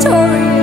territorial